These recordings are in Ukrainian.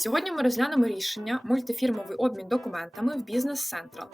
Сьогодні ми розглянемо рішення мультифірмовий обмін документами в Business Central.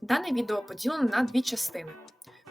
Дане відео поділено на дві частини.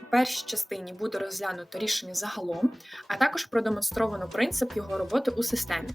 У першій частині буде розглянуто рішення загалом, а також продемонстровано принцип його роботи у системі.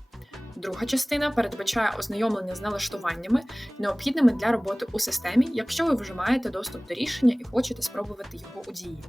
Друга частина передбачає ознайомлення з налаштуваннями, необхідними для роботи у системі, якщо ви вже маєте доступ до рішення і хочете спробувати його у дії.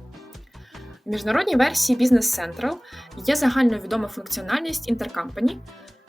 В міжнародній версії Business Central є загальновідома функціональність Intercompany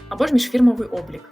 або ж міжфірмовий облік.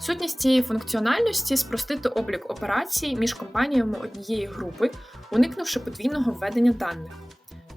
Сутність цієї функціональності спростити облік операцій між компаніями однієї групи, уникнувши подвійного введення даних.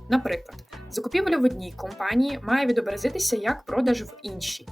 Наприклад, закупівля в одній компанії має відобразитися як продаж в іншій.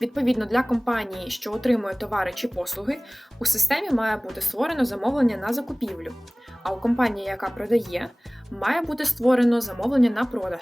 Відповідно, для компанії, що отримує товари чи послуги, у системі має бути створено замовлення на закупівлю, а у компанії, яка продає, має бути створено замовлення на продаж.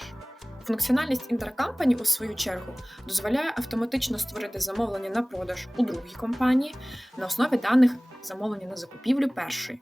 Функціональність інтеркампані, у свою чергу, дозволяє автоматично створити замовлення на продаж у другій компанії на основі даних замовлення на закупівлю першої.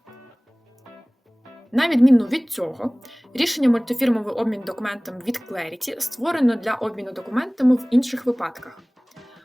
На відміну від цього, рішення мультифірмовий обмін документами від Clarity створено для обміну документами в інших випадках.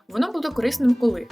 Воно буде корисним, коли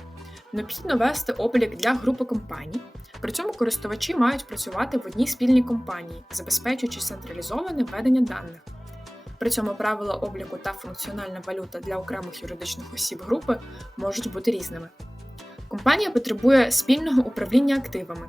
необхідно вести облік для групи компаній. При цьому користувачі мають працювати в одній спільній компанії, забезпечуючи централізоване введення даних. При цьому правила обліку та функціональна валюта для окремих юридичних осіб групи можуть бути різними. Компанія потребує спільного управління активами,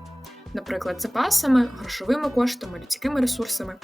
наприклад, запасами, грошовими коштами, людськими ресурсами,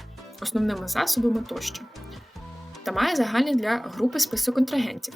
основними засобами тощо, та має загальний для групи список контрагентів.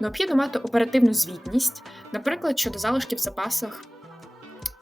Необхідно мати оперативну звітність, наприклад, щодо залишків в запасах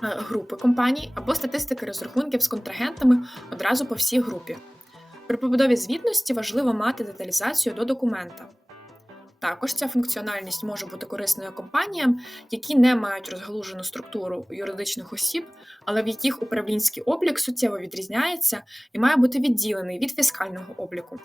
е, групи компаній або статистики розрахунків з контрагентами одразу по всій групі. При побудові звітності важливо мати деталізацію до документа. Також ця функціональність може бути корисною компаніям, які не мають розгалужену структуру юридичних осіб, але в яких управлінський облік суттєво відрізняється і має бути відділений від фіскального обліку.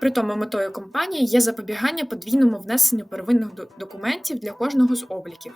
При тому метою компанії є запобігання подвійному внесенню первинних документів для кожного з обліків.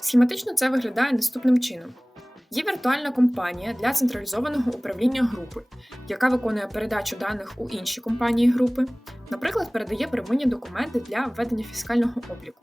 Схематично це виглядає наступним чином. Є віртуальна компанія для централізованого управління групи, яка виконує передачу даних у інші компанії групи, наприклад, передає первинні документи для введення фіскального обліку.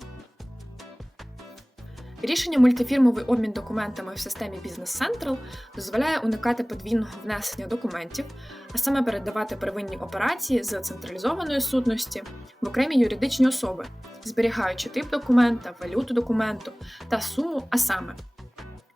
Рішення мультифірмовий обмін документами в системі Business Central дозволяє уникати подвійного внесення документів, а саме передавати первинні операції з централізованої сутності в окремі юридичні особи, зберігаючи тип документа, валюту документу та суму, а саме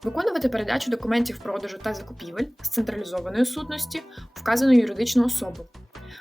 Виконувати передачу документів продажу та закупівель з централізованої сутності вказану юридичну особу.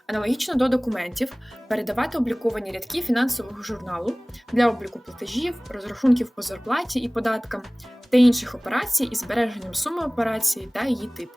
Аналогічно до документів передавати обліковані рядки фінансового журналу для обліку платежів, розрахунків по зарплаті і податкам та інших операцій із збереженням суми операції та її типу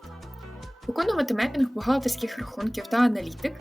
виконувати мепінг бухгалтерських рахунків та аналітик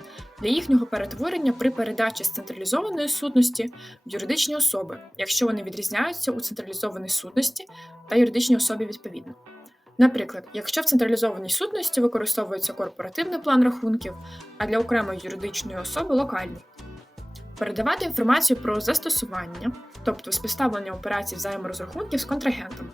для їхнього перетворення при передачі з централізованої сутності в юридичні особи, якщо вони відрізняються у централізованій сутності та юридичній особі відповідно. Наприклад, якщо в централізованій сутності використовується корпоративний план рахунків, а для окремої юридичної особи локальний. Передавати інформацію про застосування, тобто співставлення операцій взаєморозрахунків з контрагентами,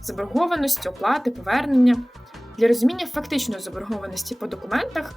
заборгованості, оплати, повернення, для розуміння фактичної заборгованості по документах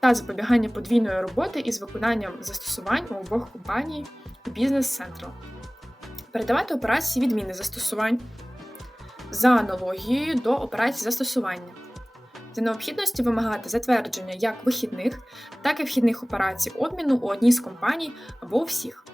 та запобігання подвійної роботи із виконанням застосувань у обох компаній у Central. Передавати операції відміни застосувань за аналогією до операцій застосування. За необхідності вимагати затвердження як вихідних, так і вхідних операцій обміну у одній з компаній або у всіх.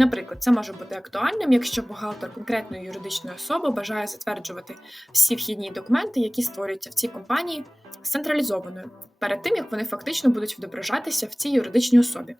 Наприклад, це може бути актуальним, якщо бухгалтер конкретної юридичної особи бажає затверджувати всі вхідні документи, які створюються в цій компанії, централізованою, перед тим як вони фактично будуть відображатися в цій юридичній особі.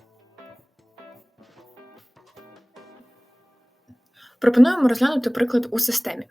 Пропонуємо розглянути приклад у системі.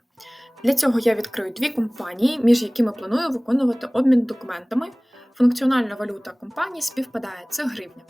Для цього я відкрию дві компанії, між якими планую виконувати обмін документами. Функціональна валюта компанії співпадає це гривня.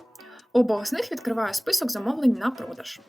Обох з них відкриваю список замовлень на продаж.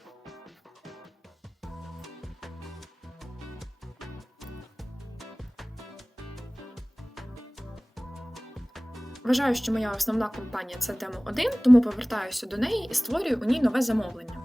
Вважаю, що моя основна компанія це тема 1, тому повертаюся до неї і створюю у ній нове замовлення.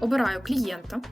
Обираю клієнта,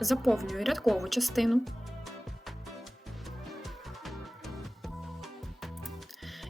заповнюю рядкову частину.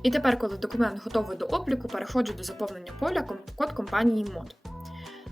І тепер, коли документ готовий до обліку, переходжу до заповнення поля код компанії МОД.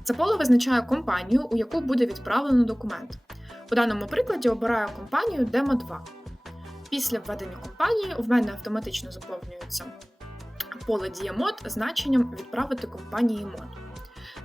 Це поле визначає компанію, у яку буде відправлено документ. У даному прикладі обираю компанію Demo2. Після введення компанії в мене автоматично заповнюється поле Діємод значенням відправити компанії МОД.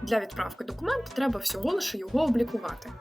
Для відправки документу треба всього лише його облікувати.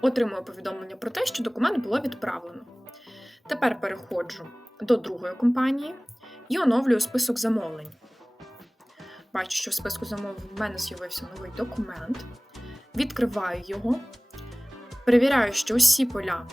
Отримую повідомлення про те, що документ було відправлено. Тепер переходжу до другої компанії і оновлюю список замовлень. Бачу, що в списку замовлень в мене з'явився новий документ. Відкриваю його, перевіряю, що усі поля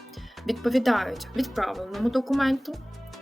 відповідають відправленому документу,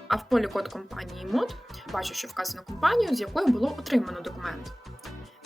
а в полі код компанії мод бачу, що вказано компанію, з якої було отримано документ.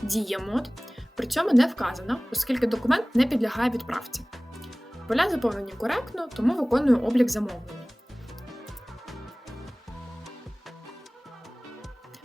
Дія мод при цьому не вказана, оскільки документ не підлягає відправці. Поля заповнені коректно, тому виконую облік замовлення.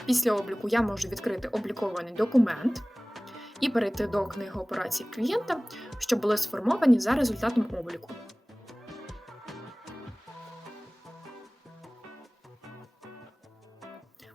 Після обліку я можу відкрити облікований документ і перейти до книги операцій клієнта, що були сформовані за результатом обліку.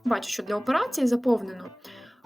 Бачу, що для операції заповнено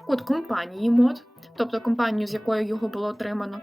код компанії МОД, тобто компанію, з якою його було отримано,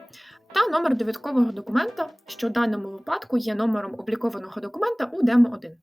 та номер довідкового документа, що в даному випадку є номером облікованого документа у демо 1.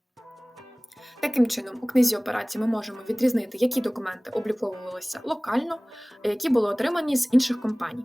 Таким чином, у книзі операцій ми можемо відрізнити, які документи обліковувалися локально, а які були отримані з інших компаній.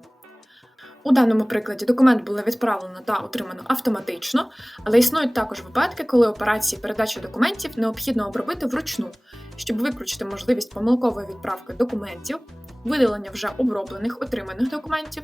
У даному прикладі документ було відправлено та отримано автоматично, але існують також випадки, коли операції передачі документів необхідно обробити вручну, щоб виключити можливість помилкової відправки документів, видалення вже оброблених отриманих документів,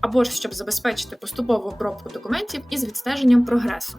або ж щоб забезпечити поступову обробку документів із відстеженням прогресу.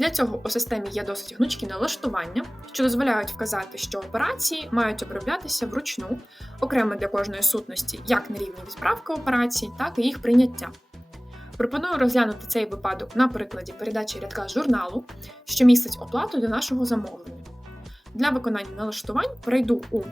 Для цього у системі є досить гнучкі налаштування, що дозволяють вказати, що операції мають оброблятися вручну, окремо для кожної сутності, як на рівні відправки операцій, так і їх прийняття. Пропоную розглянути цей випадок на прикладі передачі рядка журналу, що містить оплату до нашого замовлення. Для виконання налаштувань перейду у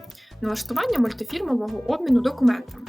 налаштування мультифірмового обміну документами.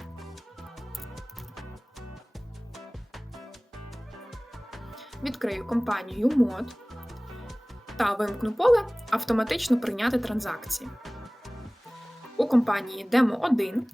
Відкрию компанію МОД та вимкну поле Автоматично прийняти транзакції. У компанії Demo 1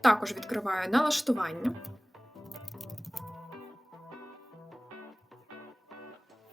також відкриваю налаштування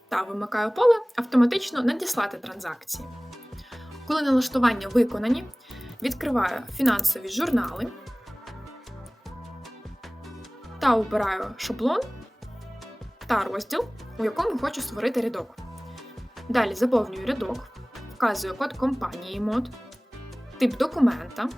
та вимикаю поле Автоматично надіслати транзакції. Коли налаштування виконані, відкриваю фінансові журнали та обираю шаблон та розділ, у якому хочу створити рядок. Далі заповнюю рядок, вказую код компанії мод, тип документа,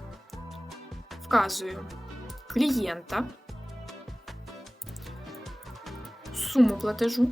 вказую клієнта, суму платежу.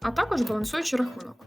А також балансуючий рахунок.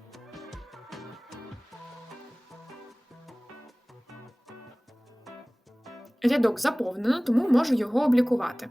Рядок заповнено, тому можу його облікувати.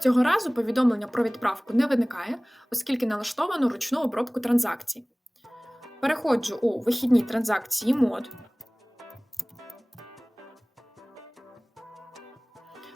Цього разу повідомлення про відправку не виникає, оскільки налаштовано ручну обробку транзакцій. Переходжу у вихідні транзакції мод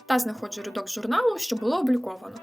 та знаходжу рядок журналу, що було обліковано.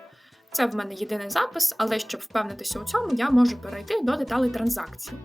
Це в мене єдиний запис, але щоб впевнитися у цьому, я можу перейти до деталей транзакції.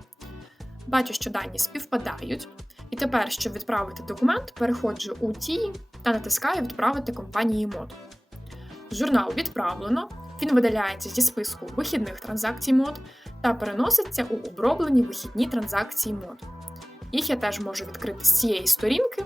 Бачу, що дані співпадають. І тепер, щоб відправити документ, переходжу у Дії та натискаю Відправити компанії мод. Журнал відправлено, він видаляється зі списку вихідних транзакцій мод та переноситься у оброблені вихідні транзакції мод. Їх я теж можу відкрити з цієї сторінки,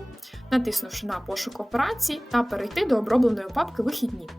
натиснувши на пошук операцій та перейти до обробленої папки Вихідні.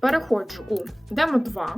Переходжу у Demo 2.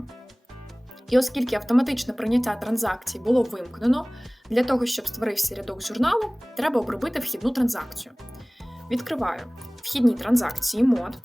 І оскільки автоматичне прийняття транзакцій було вимкнено, для того, щоб створився рядок журналу, треба обробити вхідну транзакцію. Відкриваю вхідні транзакції мод,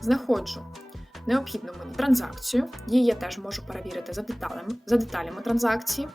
знаходжу необхідну мені транзакцію, її я теж можу перевірити за деталями, за деталями транзакції,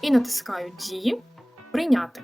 і натискаю Дії Прийняти.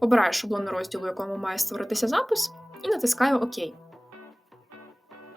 Обираю шаблон розділу, якому має створитися запис, і натискаю ОК.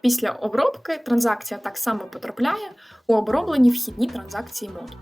Після обробки транзакція так само потрапляє у оброблені вхідні транзакції мод.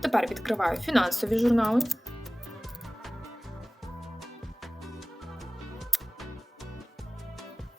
Тепер відкриваю фінансові журнали.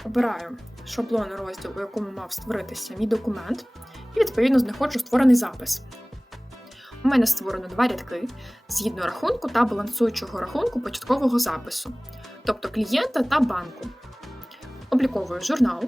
Обираю шаблон розділ, у якому мав створитися мій документ, і відповідно знаходжу створений запис. У мене створено два рядки згідно рахунку та балансуючого рахунку початкового запису, тобто клієнта та банку. Обліковую журнал.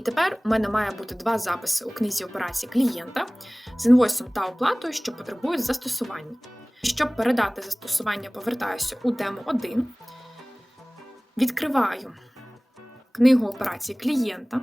І тепер у мене має бути два записи у книзі операцій клієнта з інвойсом та оплатою, що потребують застосування. Щоб передати застосування, повертаюся у демо 1, відкриваю книгу операцій клієнта.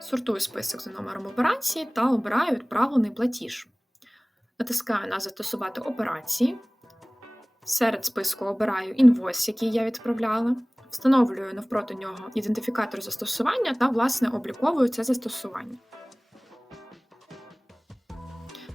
Сортую список за номером операції та обираю відправлений платіж. Натискаю на Застосувати операції. Серед списку обираю інвойс, який я відправляла. Встановлюю навпроти нього ідентифікатор застосування та, власне, обліковую це застосування.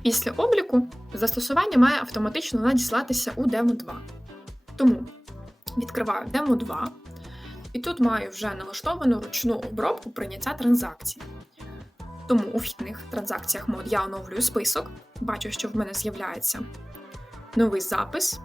Після обліку застосування має автоматично надіслатися у Demo 2. Тому відкриваю Demo 2, і тут маю вже налаштовану ручну обробку прийняття транзакцій. Тому у вхідних транзакціях мод я оновлюю список, бачу, що в мене з'являється новий запис,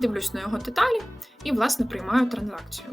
дивлюсь на його деталі і, власне, приймаю транзакцію.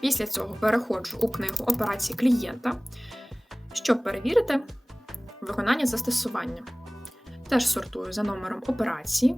Після цього переходжу у книгу операцій клієнта, щоб перевірити виконання застосування. Теж сортую за номером операції.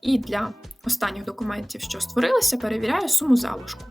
І для останніх документів, що створилися, перевіряю суму залишку.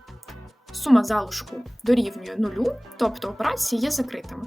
Сума залишку дорівнює нулю, тобто операції є закритими.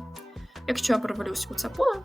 Якщо я провалюсь у це поле,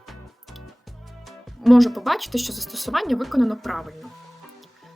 можу побачити, що застосування виконано правильно.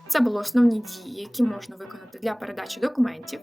Це були основні дії, які можна виконати для передачі документів.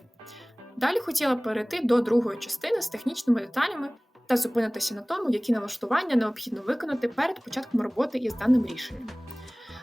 Далі хотіла перейти до другої частини з технічними деталями та зупинитися на тому, які налаштування необхідно виконати перед початком роботи із даним рішенням.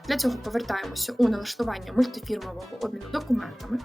Для цього повертаємося у налаштування мультифірмового обміну документами.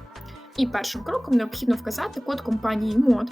І першим кроком необхідно вказати код компанії MOD,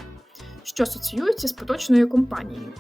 що асоціюється з поточною компанією.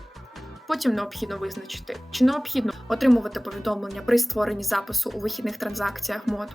Потім необхідно визначити, чи необхідно отримувати повідомлення при створенні запису у вихідних транзакціях MOD,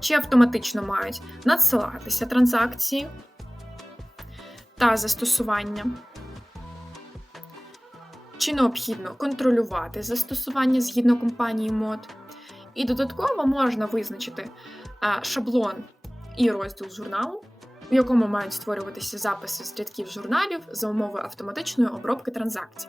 чи автоматично мають надсилатися транзакції та застосування, чи необхідно контролювати застосування згідно компанії MOD. І додатково можна визначити шаблон і розділ журналу, у якому мають створюватися записи з рядків журналів за умови автоматичної обробки транзакцій.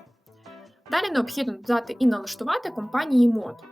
Далі необхідно додати і налаштувати компанії мод.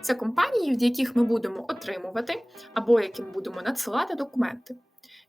Це компанії, від яких ми будемо отримувати або яким будемо надсилати документи.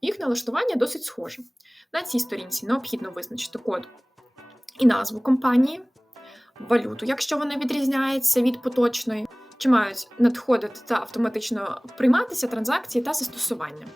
Їх налаштування досить схоже. На цій сторінці необхідно визначити код і назву компанії, валюту, якщо вона відрізняється від поточної, чи мають надходити та автоматично прийматися транзакції та застосування.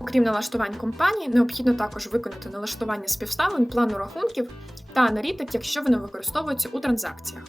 Окрім налаштувань компанії, необхідно також виконати налаштування співставлень плану рахунків та аналітик, якщо вони використовуються у транзакціях.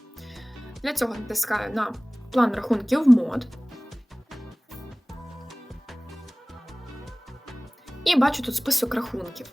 Для цього натискаю на план рахунків мод. І бачу тут список рахунків.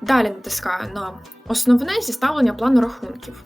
Далі натискаю на основне зіставлення плану рахунків.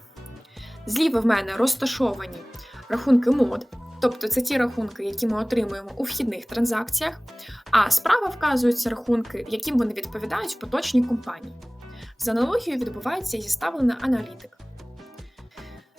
Зліва в мене розташовані рахунки мод, тобто це ті рахунки, які ми отримуємо у вхідних транзакціях, а справа вказуються рахунки, яким вони відповідають в поточній компанії. За аналогією відбувається зіставлена аналітика.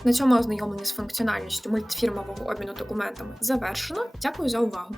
На цьому ознайомлення з функціональністю мультифірмового обміну документами завершено. Дякую за увагу!